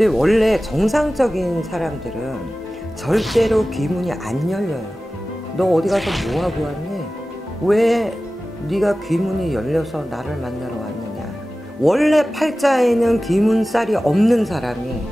근데 원래 정상적인 사람들은 절대로 귀문이 안 열려요. 너 어디 가서 뭐 하고 왔니? 왜 네가 귀문이 열려서 나를 만나러 왔느냐? 원래 팔자에는 귀문살이 없는 사람이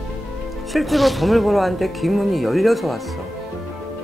실제로 점을 보러 왔는데 귀문이 열려서 왔어.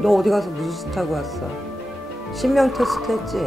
너 어디 가서 무슨 짓 하고 왔어? 신명 테스트 했지?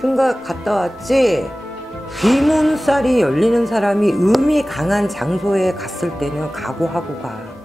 흉가 갔다 왔지? 귀문살이 열리는 사람이 음이 강한 장소에 갔을 때는 각오하고 가.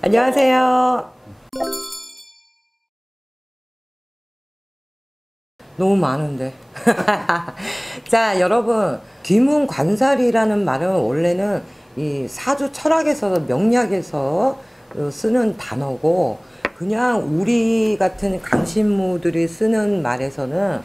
안녕하세요. 너무 많은데. 자, 여러분, 귀문 관살이라는 말은 원래는 이 사주 철학에서 명리학에서 어, 쓰는 단어고 그냥 우리 같은 강신무들이 쓰는 말에서는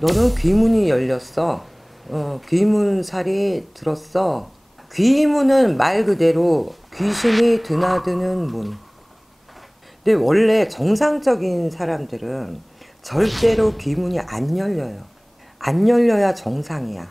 너는 귀문이 열렸어. 어, 귀문살이 들었어. 귀문은 말 그대로 귀신이 드나드는 문. 근데 원래 정상적인 사람들은 절대로 귀문이 안 열려요. 안 열려야 정상이야.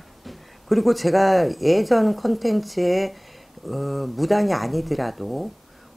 그리고 제가 예전 컨텐츠에 어, 무당이 아니더라도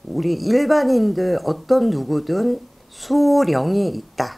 우리 일반인들 어떤 누구든 수령이 있다.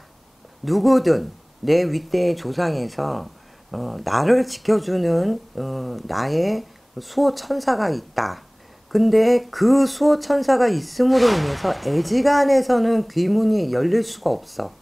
누구든 내 윗대의 조상에서 어, 나를 지켜주는 어, 나의 수호 천사가 있다. 근데 그 수호 천사가 있음으로 인해서 애지간해서는 귀문이 열릴 수가 없어.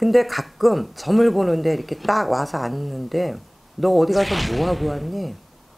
근데 가끔 점을 보는데 이렇게 딱 와서 앉는데 너 어디 가서 뭐 하고 왔니?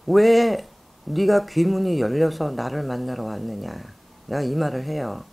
왜 네가 귀문이 열려서 나를 만나러 왔느냐? 내가 이 말을 해요.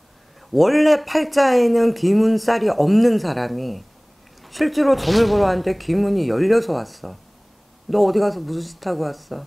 원래 팔자에는 귀문살이 없는 사람이 실제로 점을 보러 왔는데 귀문이 열려서 왔어. 너 어디 가서 무슨 짓 하고 왔어?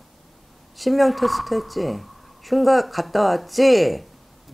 신명 테스트 했지? 흉가 갔다 왔지?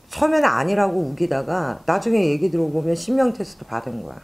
처음에는 아니라고 우기다가 나중에 얘기 들어보면 신명 테스트 받은 거야.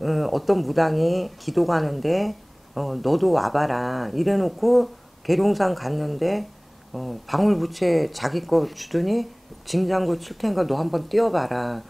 어, 어떤 무당이 기도 가는데 어, 너도 와봐라 이래놓고 계룡산 갔는데 어, 방울부채 자기 거 주더니 징장구 칠 테니까 너 한번 뛰어봐라.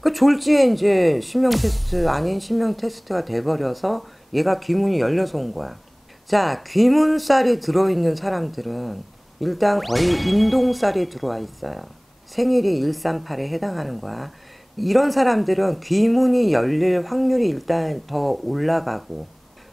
그 졸지에 이제 신명 테스트 아닌 신명 테스트가 돼버려서 얘가 귀문이 열려서 온 거야. 자, 귀문살이 들어있는 사람들은 일단 거의 인동살이 들어와 있어요. 생일이 138에 해당하는 거야. 이런 사람들은 귀문이 열릴 확률이 일단 더 올라가고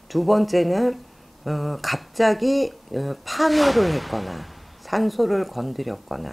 두 번째는 어, 갑자기 어, 파묘를 했거나 산소를 건드렸거나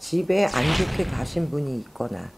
집에 안 좋게 가신 분이 있거나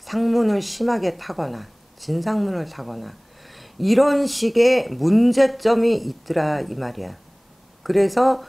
상문을 심하게 타거나 진상문을 타거나 이런 식의 문제점이 있더라 이 말이야. 그래서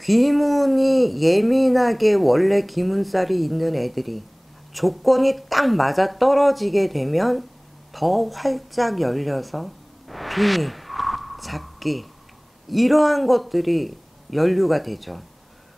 귀문이 예민하게 원래 귀문살이 있는 애들이 조건이 딱 맞아 떨어지게 되면 더 활짝 열려서 빙의, 잡기 이러한 것들이 연류가 되죠.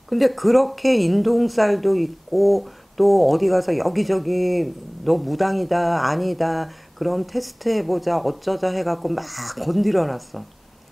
근데 그렇게 인동살도 있고 또 어디 가서 여기저기 너 무당이다 아니다 그럼 테스트 해보자 어쩌자 해갖고 막 건드려 놨어.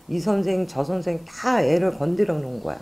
이 선생 저 선생 다 애를 건드려 놓은 거야.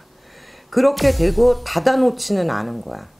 그렇게 되고 닫아 놓지는 않은 거야.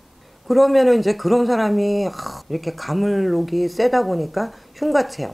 그러면은 이제 그런 사람이 이렇게 가물록이 세다 보니까 흉가 체험.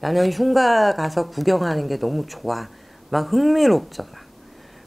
나는 흉가 가서 구경하는 게 너무 좋아. 막 흥미롭죠.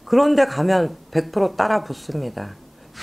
그런데 가면 100% 따라 붙습니다.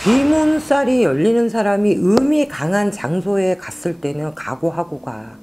귀문살이 열리는 사람이 음이 강한 장소에 갔을 때는 각오하고 가.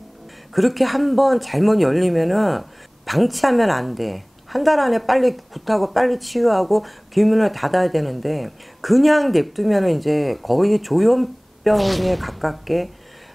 그렇게 한번 잘못 열리면은 방치하면 안 돼. 한 달 안에 빨리 굿하고 빨리 치유하고 귀문을 닫아야 되는데 그냥 냅두면 이제 거의 조현병에 가깝게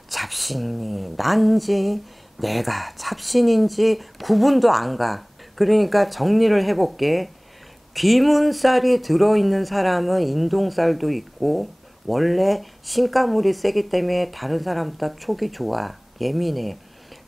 잡신이 난지 내가 잡신인지 구분도 안 가. 그러니까 정리를 해볼게. 귀문살이 들어있는 사람은 인동살도 있고 원래 신가물이 세기 때문에 다른 사람보다 촉이 좋아. 예민해.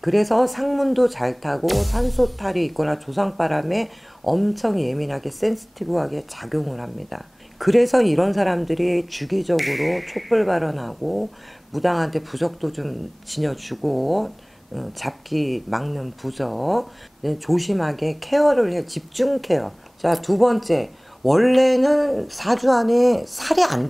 그래서 상문도 잘 타고 산소탈이 있거나 조상바람에 엄청 예민하게 센스티브하게 작용을 합니다. 그래서 이런 사람들이 주기적으로 촛불 발언하고 무당한테 부적도 좀 지녀주고 어, 잡기 막는 부적 네, 조심하게 케어를 해 집중 케어 자 두 번째 원래는 4주 안에 살이 안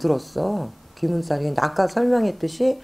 들었어. 귀문살이. 아까 설명했듯이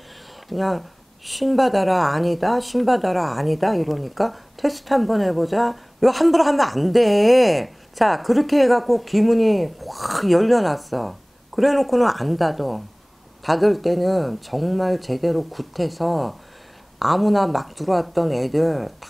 그냥 신받아라 아니다 신받아라 아니다 이러니까 테스트 한번 해보자 이거 함부로 하면 안 돼. 자 그렇게 해갖고 귀문이 확 열려놨어. 그래놓고는 안 닫어. 닫을 때는 정말 제대로 굿해서 아무나 막 들어왔던 애들 다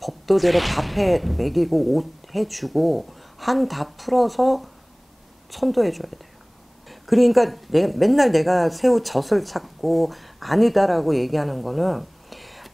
법도대로 밥해 먹이고 옷 해주고 한 다 풀어서 천도해줘야 돼요. 그러니까 내, 맨날 내가 새우 젖을 찾고 아니다라고 얘기하는 거는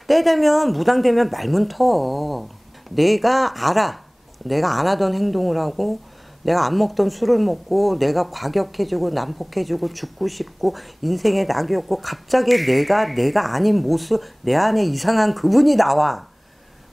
때 되면 무당 되면 말문 터. 내가 알아. 내가 안 하던 행동을 하고 내가 안 먹던 술을 먹고 내가 과격해지고 난폭해지고 죽고 싶고 인생에 낙이 없고 갑자기 내가 내가 아닌 모습 내 안에 이상한 그분이 나와.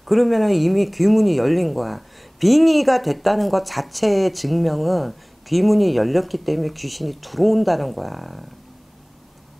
그러면은 이미 귀문이 열린 거야. 빙의가 됐다는 것 자체의 증명은 귀문이 열렸기 때문에 귀신이 들어온다는 거야.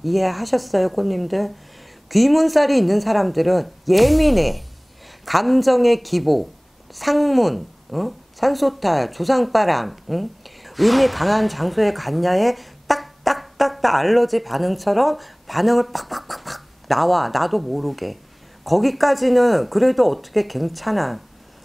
이해하셨어요, 꽃님들? 귀문살이 있는 사람들은 예민해. 감정의 기복, 상문, 어? 산소탈, 조상바람, 응? 음이 강한 장소에 갔냐에 딱딱딱딱 알러지 반응처럼 반응을 팍팍팍팍 나와. 나도 모르게. 거기까지는 그래도 어떻게 괜찮아.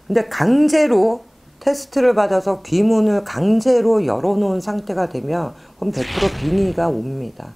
근데 강제로 테스트를 받아서 귀문을 강제로 열어놓은 상태가 되면 그럼 100% 빙의가 옵니다.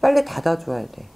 빨리 닫아줘야 돼.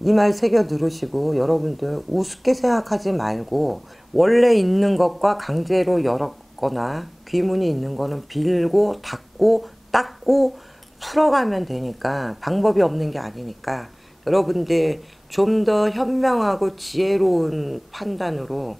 이 말 새겨 들으시고 여러분들 우습게 생각하지 말고 원래 있는 것과 강제로 열었거나 귀문이 있는 거는 빌고 닫고 닦고 풀어가면 되니까 방법이 없는 게 아니니까 여러분들 좀 더 현명하고 지혜로운 판단으로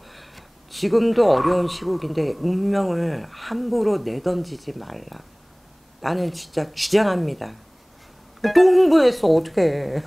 지금도 어려운 시국인데 운명을 함부로 내던지지 말라. 나는 진짜 주장합니다. 또 흥분했어 어떡해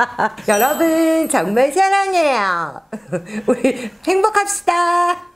여러분 정말 사랑해요 우리 행복합시다